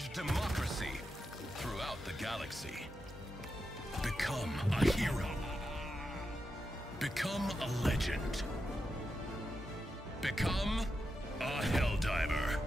pledge democracy throughout the galaxy. Become a hero. Become a legend. Become a Helldiver.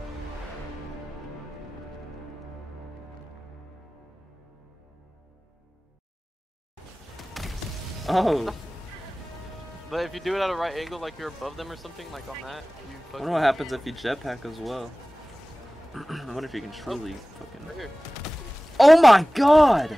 Oh, But if you do it at a right angle, like you're above them or something, like on that, you I fucking. wonder what happens if you jetpack as well. I wonder if you can truly Right fucking. here. Oh my god!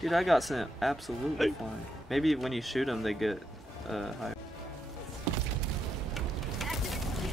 Dude, I got sent absolutely flying. Maybe when you shoot them, they get uh, higher.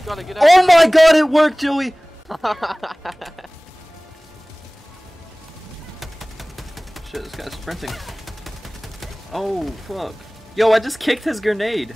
Oh my god, it worked, Joey! Shit, this guy's sprinting. Oh, fuck. Yo, I just kicked his grenade.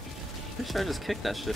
Pretty sure I just kicked that shit.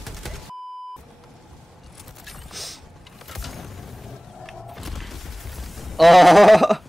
Oh!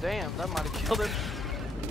Damn, that might have killed him.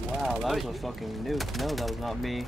Wow, that was a fucking nuke. No, that was not me.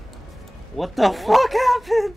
What the fuck happened?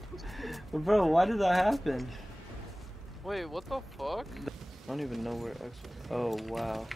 Bro, why did that happen? Wait, what the fuck? I don't even know where X Oh, wow.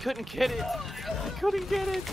Couldn't get it. I couldn't get it.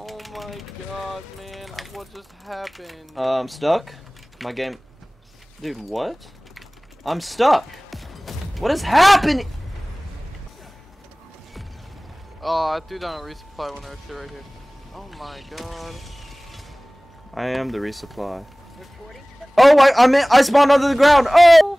Oh my god, man. What just happened? Uh, I'm stuck. My game. Dude, what? I'm stuck. What is happening? Oh, I threw down a resupply when there was shit right here. Oh my god. I am the resupply. Oh, I, I'm in, I spawned under the ground. Oh!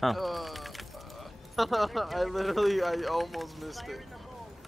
Huh. Uh, I literally, I almost missed it.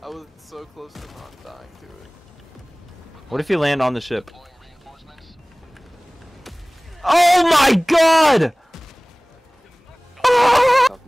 I was so close to not dying to it. What if you land on the ship? Oh my god! Ah!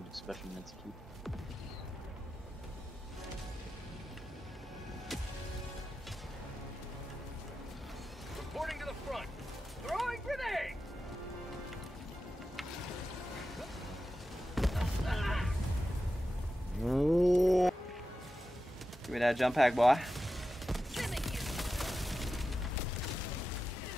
Give me that jump pack, boy.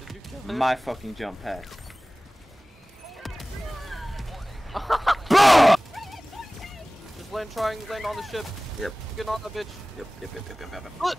Did you kill him? My fucking jump pack. Just land, trying land on the ship. Yep. Get on that bitch. Yep, yep, yep, yep, yep, yep. Look.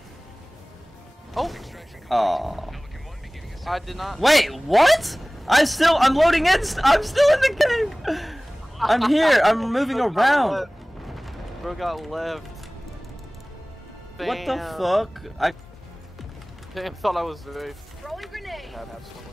Oh, Oh. I did not. Wait, what? I still, I'm loading in. st- I'm still in the game. I'm here. I'm moving around. Left. Bro got left. What the fuck? I Damn, thought I was very. Throwing grenade.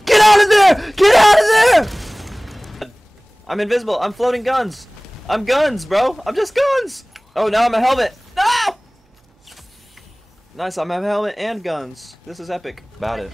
get out of there! Get out of there! I'm invisible. I'm floating guns. I'm guns, bro. I'm just guns. Oh, now I'm a helmet. No! Nice. I'm a helmet and guns. This is epic. About it,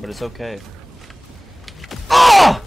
but it's okay. Ah!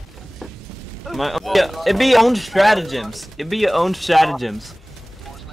My, yeah, it'd be your own stratagems. It'd be your own stratagems.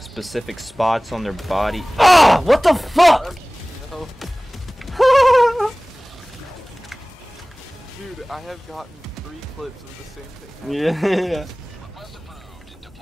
Specific spots on their body. Ah! What the fuck? No. Dude, I have gotten three clips of the same thing. Yeah.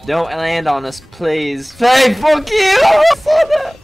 Don't land on us, please. Hey, fuck you! I saw that.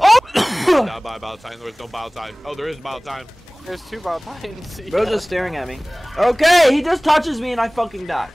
Oh! Not by about time. There's no Bile Titan. Oh, there is Bile Titan. There's two Bile Titans. Bro just staring at me. Okay, he just touches me and I fucking die.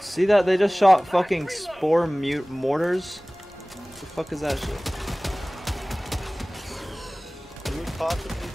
See that? They just shot fucking spore mute mortars. What the fuck is that shit?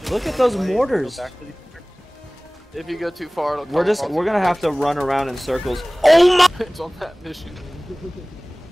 Look at those mortars. If you go too far, it'll We're just we're gonna have to run around in circles. Oh my! It's on that mission.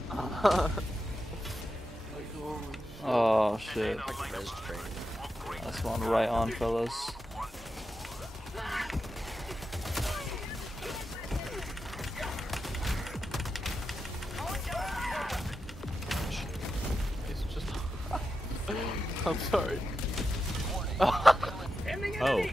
like, holy shit. Oh shit. That's one right on, fellas. It's just. I'm sorry. Oh.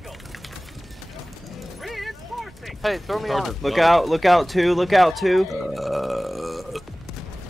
Hey, throw me on. Look out! Look out! Two! Look out! Two! Uh.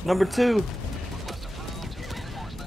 Number two.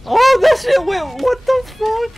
Oh, that shit went. What the fuck?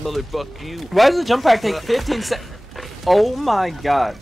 Motherfuck you. Why does the jump pack take 15 seconds? Oh my god.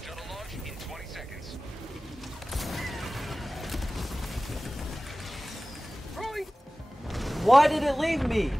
Why did it leave me?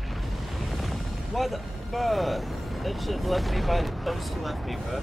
Why the. Bruh. That shit left me by. Post left me, bruh.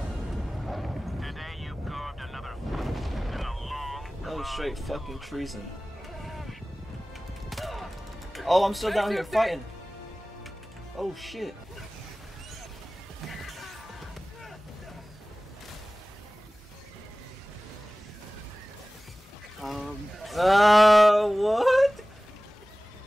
That was straight fucking treason. Oh, I'm still down here fighting. Oh shit. Um, Uh, what?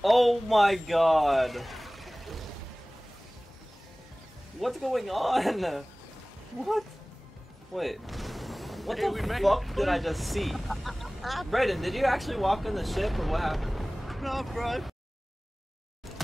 Oh my god. What's going on? What? Wait. What Hey, the fuck did I just see? Braden, did you actually walk on the ship or what happened? no, bro.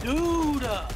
Dude! uh,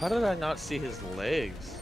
How did I not see his legs?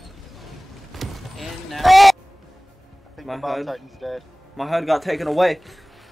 And now. I think My the HUD. Titan's dead. My HUD got taken away.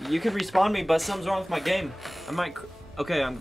You can respawn me, but something's wrong with my game. I might. cr- Okay, I'm.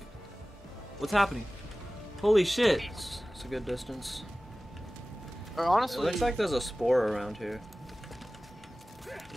What's happening? Holy shit! It's, it's a good distance. Or honestly, It honestly, looks like there's a spore around here.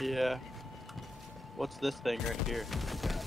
Yeah. What's this thing right here?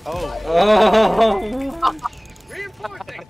Oh, Oh! Reinforcing!